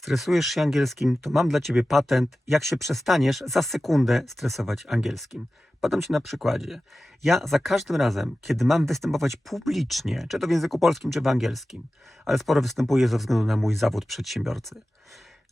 stresujesz się angielskim, to mam dla ciebie patent, jak się przestaniesz za sekundę stresować angielskim. Podam ci na przykładzie. Ja za każdym razem, kiedy mam występować publicznie, czy to w języku polskim, czy w angielskim, ale sporo występuję ze względu na mój zawód przedsiębiorcy,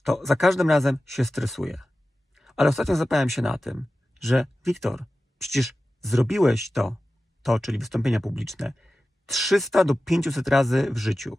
to za każdym razem się stresuję. Ale ostatnio zapałem się na tym, że Wiktor, przecież zrobiłeś to, to, czyli wystąpienia publiczne, 300 do 500 razy w życiu.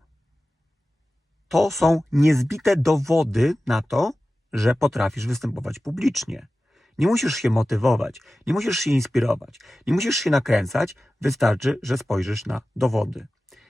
To są niezbite dowody na to, że potrafisz występować publicznie. Nie musisz się motywować, nie musisz się inspirować, nie musisz się nakręcać, wystarczy, że spojrzysz na dowody.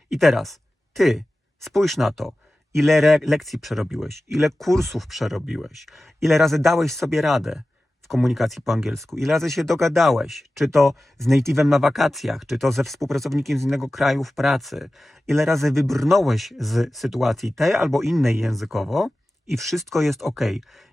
I teraz ty spójrz na to, ile lekcji przerobiłeś, ile kursów przerobiłeś, ile razy dałeś sobie radę komunikacji po angielsku, ile razy się dogadałeś, czy to z native'em na wakacjach, czy to ze współpracownikiem z innego kraju w pracy, ile razy wybrnąłeś z sytuacji tej albo innej językowo i wszystko jest ok.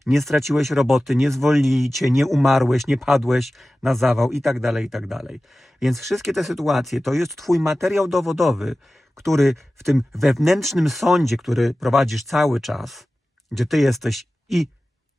Nie straciłeś roboty, nie zwolnili cię, nie umarłeś, nie padłeś na zawał i tak dalej, i tak dalej. Więc wszystkie te sytuacje to jest twój materiał dowodowy, który w tym wewnętrznym sądzie, który prowadzisz cały czas, gdzie ty jesteś i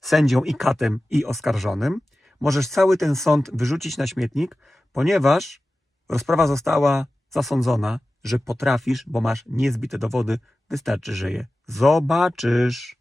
sędzią, i katem, i oskarżonym, możesz cały ten sąd wyrzucić na śmietnik, ponieważ rozprawa została zasądzona, że potrafisz, bo masz niezbite dowody, wystarczy, że je zobaczysz.